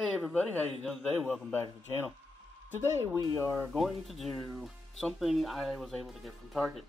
Hey everybody, how you doing today? Welcome back to the channel. Today we are going to do something I was able to get from Target.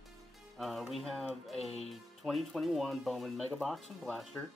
Uh, we have a 2021 Bowman Mega Box and Blaster.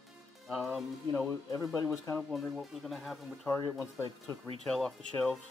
Um, you know, everybody was kind of wondering what was going to happen with Target once they took retail off the shelves.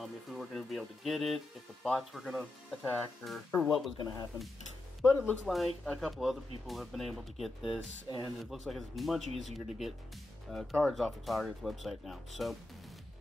Um, if we were going to be able to get it, if the bots were going to attack, or, or what was going to happen. But it looks like a couple other people have been able to get this, and it looks like it's much easier to get uh, cards off of Target's website now. So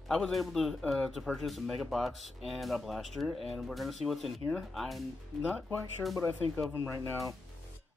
I was able to uh, to purchase a mega box and a blaster, and we're gonna see what's in here. I'm not quite sure what I think of them right now.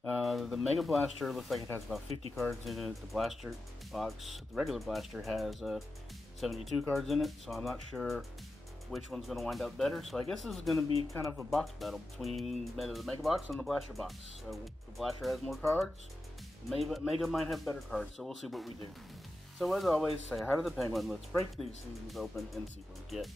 Uh, the mega blaster looks like it has about 50 cards in it. The blaster box, the regular blaster, has uh, 72 cards in it. So I'm not sure which one's going to wind up better. So I guess this is going to be kind of a box battle between the Mega Box and the Blaster Box. So the Blaster has more cards. Mega might have better cards, so we'll see what we do. So as always, say hi to the Penguin. Let's break these things open and see what we get.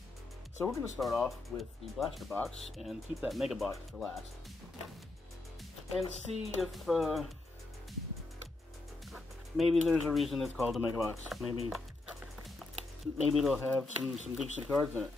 So we're going to start off with the Blaster Box and keep that Mega Box for last. And see if uh, maybe there's a reason it's called a Mega Box. Maybe maybe it'll have some, some decent cards in it.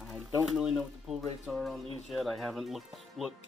I don't really know what the pull rates are on these yet. I haven't looked looked.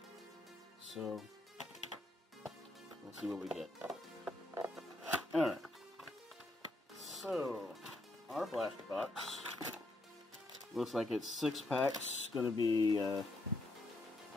So we'll see what we get. Alright. So our blaster box looks like it's six packs, gonna be uh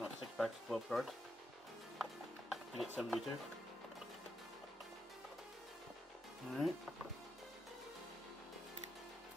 oh, six packs of twelve cards. You get seventy-two. Alright.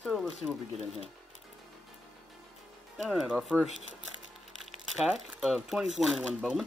So let's see what we get in here. Alright, our first pack of 2021 Bowman.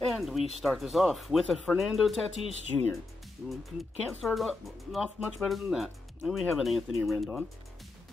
And we start this off with a Fernando Tatis Jr. We can't start off much better than that. And we have an Anthony Rendon.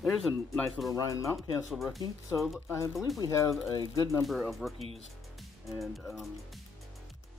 There's a nice little Ryan Mountcastle rookie. So I believe we have a good number of rookies. And um,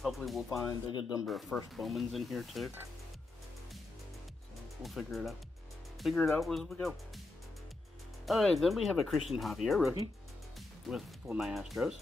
hopefully we'll find a good number of first Bowmans in here too. So we'll figure it out. Figure it out as we go. Alright, then we have a Cristian Javier rookie with for my Astros.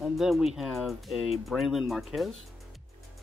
And then we have a Brailyn Marquez,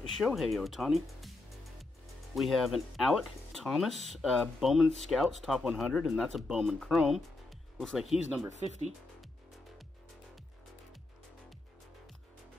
a Shohei Ohtani. We have an Alek Thomas uh, Bowman Scouts Top 100, and that's a Bowman Chrome. Looks like he's number 50.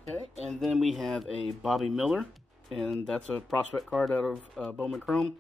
Okay, and then we have a Bobby Miller, and that's a prospect card out of uh, Bowman Chrome.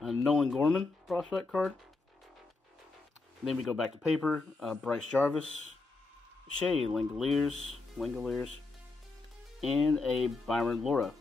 A Nolan Gorman prospect card. Then we go back to paper. Uh, Bryce Jarvis, Shea Langeliers, Langeliers, and a Bayron Lora.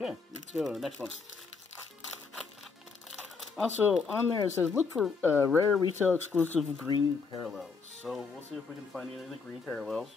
Okay, let's go to the next one. Also, on there it says, look for uh, rare retail exclusive green parallels. So we'll see if we can find any of the green parallels.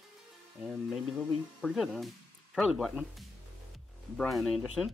And maybe they'll be pretty good. Charlie Blackmon, Brian Anderson,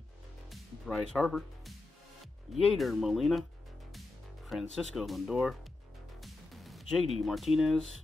Bryce Harper, Yadier Molina, Francisco Lindor, JD Martinez.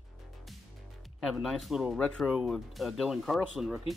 Have a nice little retro uh, Dylan Carlson rookie.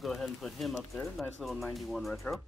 Go ahead and put him up there. Nice little 91 retro.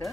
Okay.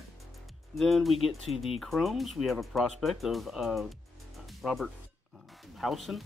Then we get to the chromes. We have a prospect of uh, Robert uh, Howson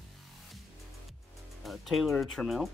uh, Taylor Trammell,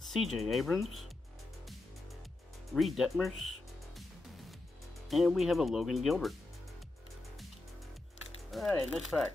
C.J. Abrams, Reid Detmers, and we have a Logan Gilbert. Alright, next pack.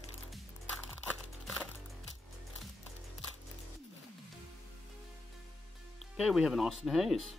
Okay, we have an Austin Hays,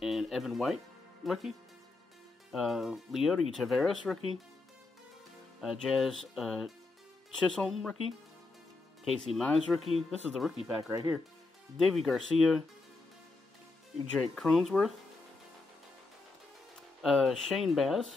and Evan White, rookie, uh, Leody Taveras, rookie, uh, Jazz uh, Chisholm, rookie, Casey Mize rookie. This is the rookie pack right here. Deivi Garcia, Jake Cronenworth, uh, Shane Baz,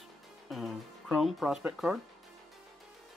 uh, Chrome prospect card,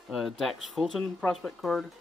uh, Dax Fulton prospect card,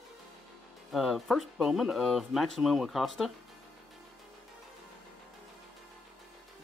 uh, first Bowman of Maximo Acosta.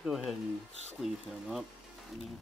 Go ahead and sleeve him up. I mean,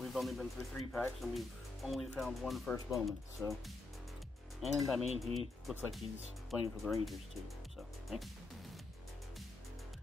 we've only been through three packs and we've only found one first Bowman, so. And, I mean, he looks like he's playing for the Rangers, too. So.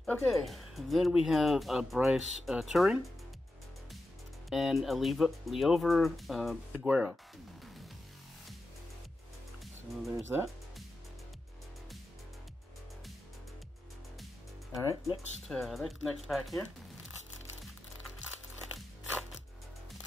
Okay, then we have uh, Bryce uh, Turing and a Leover uh. So there's that. Alright, next, uh, next, next pack here.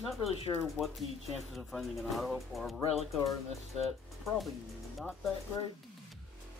Not really sure what the chances of finding an auto or a relic are in this set. Probably not that great,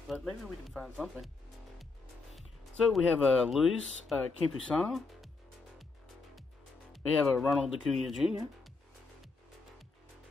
but maybe we can find something. So we have a Luis uh, Campusano. We have a Ronald Acuna Jr.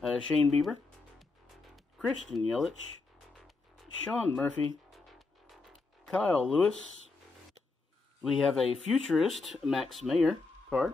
Uh, Shane Bieber. Christian Yelich. Sean Murphy. Kyle Lewis. We have a Futurist Max Meyer card.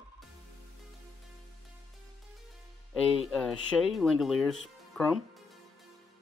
A uh, Shea Langeliers Chrome.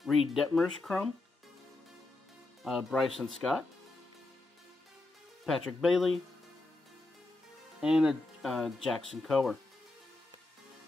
Reid Detmers Chrome. Uh, Bryson Scott. Patrick Bailey. And a uh, Jackson Kowar.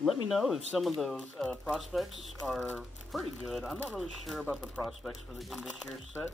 Let me know if some of those uh, prospects are pretty good. I'm not really sure about the prospects for the in this year's set,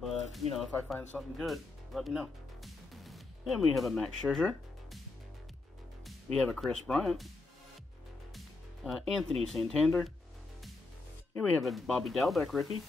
but you know, if I find something good, let me know. And we have a Max Scherzer. We have a Kris Bryant. Uh, Anthony Santander. Here we have a Bobby Dalbec rookie.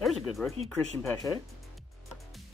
There's a good rookie, Cristian Pache.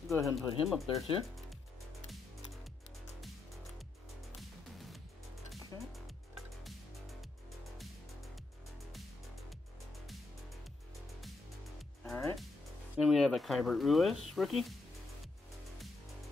Go ahead and put him up there too. Alright. Then we have a Keibert Ruiz rookie.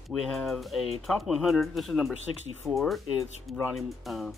We have a top 100. This is number 64. It's Ronnie uh,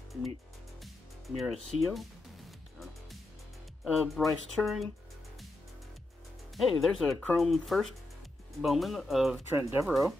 Miracio. Uh, Bryce Turing. Hey, there's a Chrome first Bowman of Trent Devereaux.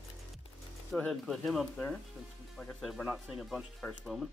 Go ahead and put him up there, since, like I said, we're not seeing a bunch of first Bowman.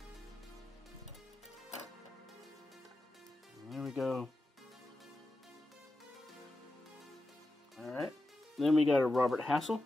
There we go. Alright. Then we got a Robert Hassell,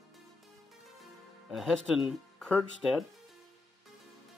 uh, Heston Kjerstad,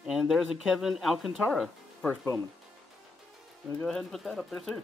and there's a Kevin Alcantara first Bowman. We'll go ahead and put that up there too.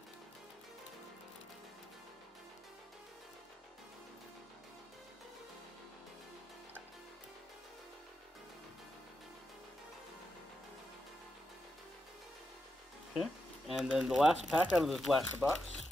Okay, and then the last pack out of this blaster box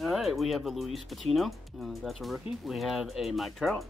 All right, we have a Luis Patino. Uh, that's a rookie. We have a Mike Trout,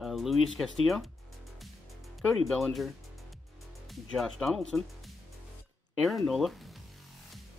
uh, Luis Castillo, Cody Bellinger, Josh Donaldson, Aaron Nola.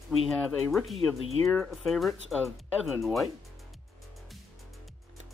We have a Rookie of the Year favorites of Evan White.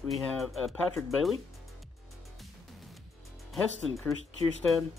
We have uh, Patrick Bailey, Heston Kjerstad.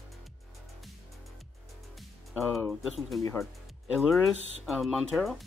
Oh, this one's going to be hard. Elehuris uh, Montero.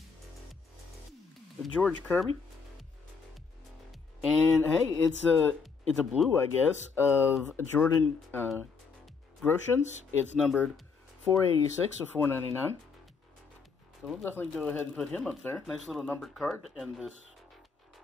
George Kirby. And hey, it's a it's a blue, I guess, of Jordan uh, Groshans. It's numbered 486 or 499. So we'll definitely go ahead and put him up there. Nice little numbered card in this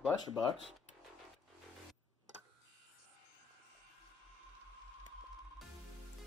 blaster box.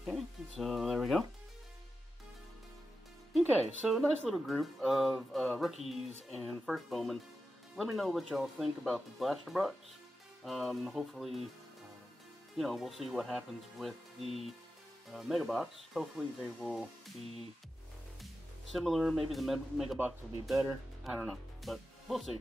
Okay, so there we go. Okay, so a nice little group of uh, rookies and first Bowmans. Let me know what y'all think about the blaster box. Um, hopefully, uh, you know, we'll see what happens with the uh, mega box. Hopefully, they will be similar. Maybe the me mega box will be better. I don't know, but we'll see.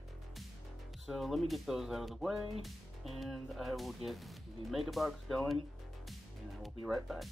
So let me get those out of the way, and I will get the mega box going, and I will be right back.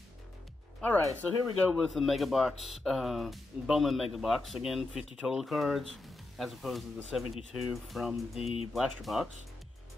Alright, so here we go with the Mega Box, uh, Bowman Mega Box. Again, 50 total cards, as opposed to the 72 from the Blaster Box.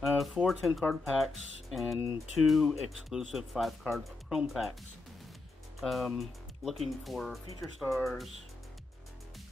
Uh, four 10 card packs, and two exclusive 5 card Chrome packs. Um, looking for future stars.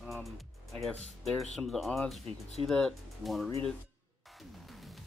Um, I guess there's some of the odds, if you can see that, if you want to read it.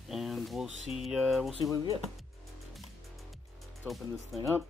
And we'll see, uh, we'll see what we get. Let's open this thing up.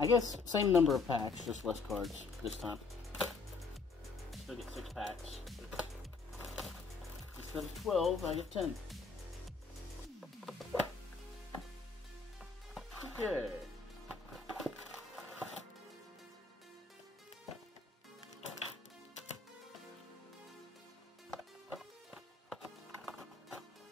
I guess same number of packs, just less cards this time. Still get six packs. Instead of 12, I get 10. Okay.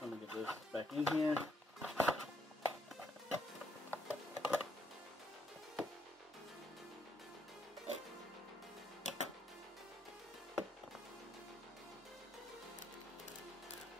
Let me get this back in here.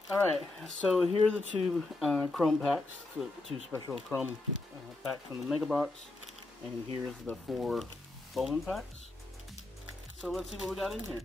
Alright, so here are the two uh, Chrome packs, the two special Chrome uh, packs from the Mega Box, and here's the four Bowman packs. So let's see what we got in here.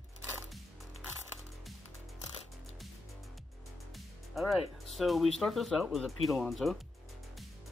Alright, so we start this out with a Pete Alonso,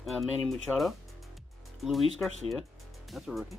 uh, Manny Machado, Luis Garcia, that's a rookie,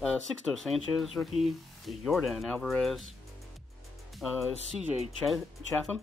uh, Sixto Sanchez, rookie, Yordan Alvarez, uh, CJ Ch Chatham.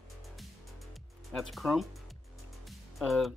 That's Chrome. Uh,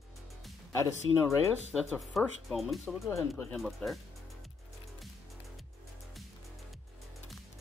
Addisino Reyes. That's a first Bowman, so we'll go ahead and put him up there.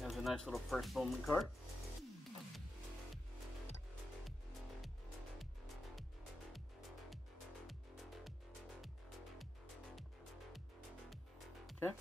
Has a nice little first Bowman card. Okay.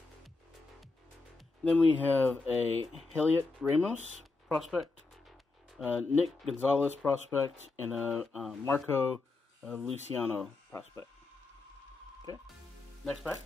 Then we have a Heliot Ramos prospect uh, Nick Gonzalez prospect, and a uh, Marco uh, Luciano prospect. Okay, next pack.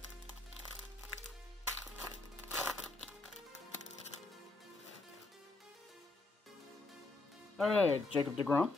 All right, Jacob DeGrom,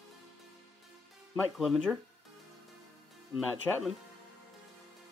Mike Clevinger, Matt Chapman,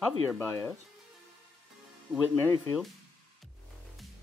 Javier Baez, Whit Merrifield.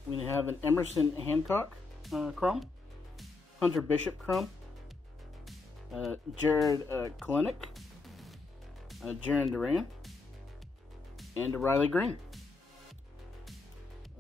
We have an Emerson Hancock uh, Chrome. Hunter Bishop Chrome, uh, Jarred uh, Kelenic, uh, Jarren Duran, and Riley Greene.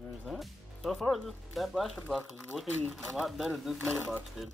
There's that. So far, this, that blaster box is looking a lot better than this mega box did.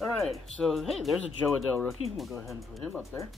Alright, so hey, there's a Jo Adell rookie. We'll go ahead and put him up there.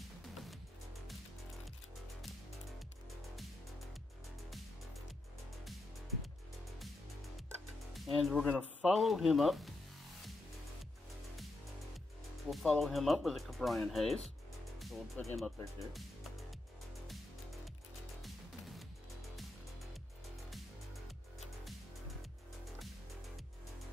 And we're going to follow him up. We'll follow him up with a Ke'Bryan Hayes. So we'll put him up there too.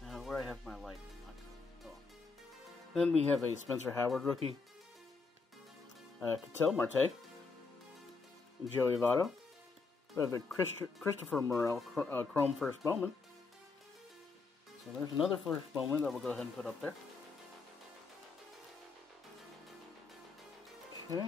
Now, where I have my light. Then we have a Spencer Howard rookie. Uh, Ketel Marte. Joey Votto. We have a Christ Christopher Morel uh, Chrome First Bowman. So there's another First Bowman that we'll go ahead and put up there. Okay.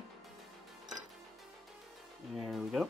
There we go.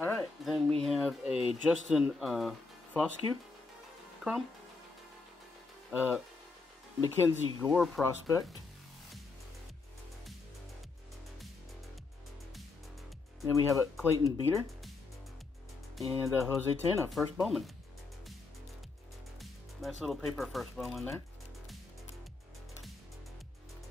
Alright, then we have a Justin uh, Foscue Chrome. Uh, Mackenzie Gore Prospect. Then we have a Clayton Beeter and a Jose Tena, first Bowman. Nice little paper first Bowman there.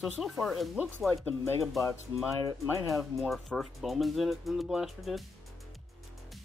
So, so far it looks like the Mega Box might, might have more first Bowmans in it than the Blaster did.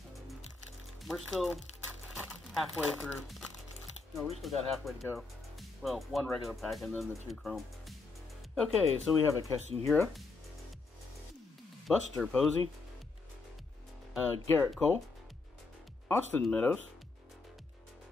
Um, we're still halfway through. No, we still got halfway to go. Well, one regular pack and then the two Chrome. Okay, so we have a Keston Hiura, Buster Posey, uh, Gerrit Cole, Austin Meadows,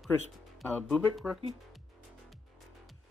Chris uh, Bubic rookie.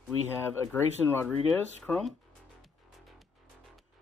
We have a Grayson Rodriguez Chrome,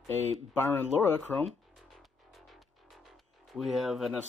a Bayron Lora Chrome. We have an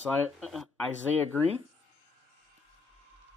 Isaiah Greene.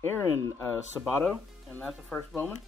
Aaron uh, Sabato, and that's the first Bowman.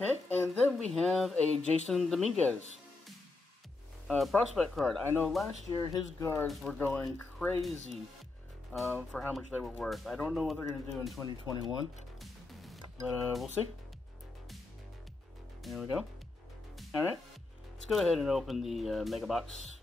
Okay, and then we have a Jasson Dominguez uh, prospect card. I know last year his guards were going crazy uh, for how much they were worth. I don't know what they're going to do in 2021, but uh, we'll see. There we go. All right, let's go ahead and open the uh, Mega Box.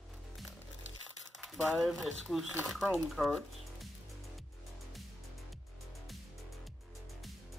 Five exclusive Chrome cards.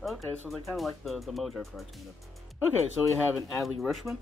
Okay, so they're kind of like the, the Mojo cards, kind of. Okay, so we have an Adley Rutschman,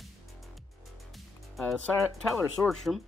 uh, Tyler Soderstrom.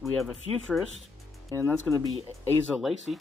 We have a Futurist, and that's going to be Asa Lacy.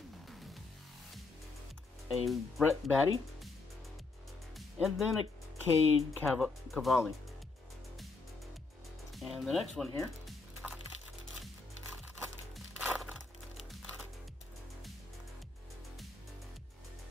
A Brett Baty. And then a Cade Cav Cavalli. And the next one here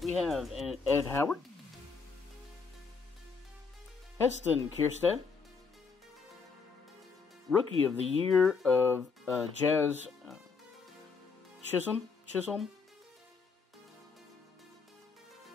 we have Ed Howard, Heston Kjerstad, Rookie of the Year of uh, Jazz uh, Chisholm, Chisholm,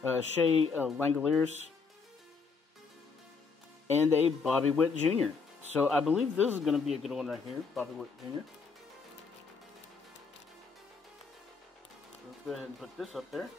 uh, Shea uh, Langeliers, and a Bobby Witt Jr. So I believe this is going to be a good one right here, Bobby Witt Jr. Let's go ahead and put this up there.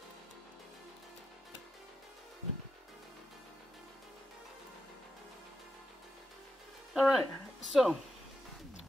All right, so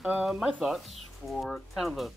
uh, my thoughts for kind of a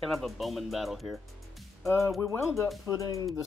kind of a Bowman battle here. Uh, we wound up putting this.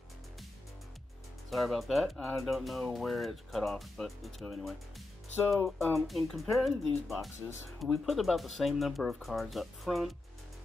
Sorry about that. I don't know where it's cut off, but let's go anyway. So, um, in comparing these boxes, we put about the same number of cards up front.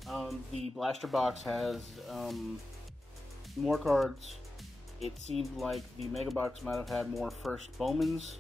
Um, the blaster box has um, more cards. It seemed like the Mega Box might have had more first Bowmans,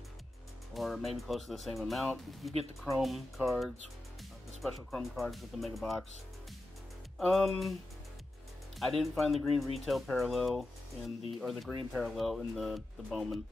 or maybe close to the same amount. You get the Chrome cards, the special Chrome cards with the Mega Box. Um, I didn't find the green retail parallel in the, or the green parallel in the, the Bowman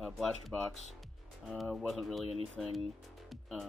uh, blaster box. Uh, wasn't really anything uh,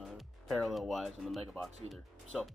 parallel-wise in the Mega Box either. So,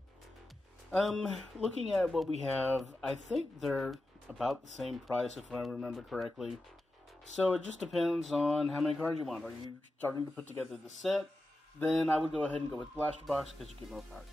um, looking at what we have, I think they're about the same price if I remember correctly. So it just depends on how many cards you want. Are you starting to put together the set? Then I would go ahead and go with Blaster Box because you get more cards.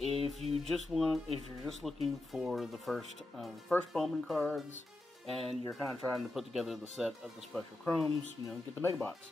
If you just want, if you're just looking for the first uh, first Bowman cards, and you're kind of trying to put together the set of the special chromes, you know, get the Mega Box.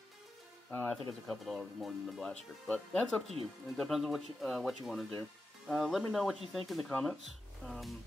Uh, I think it's a couple dollars more than the blaster, but that's up to you. It depends on what you uh, what you want to do. Uh, let me know what you think in the comments. Um,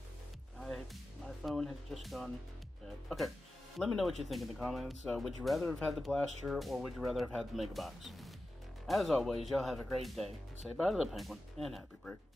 I my phone has just gone dead. Okay, let me know what you think in the comments. Uh, would you rather have had the blaster or would you rather have had the mega box? As always, y'all have a great day. Say bye to the penguin and happy birthday.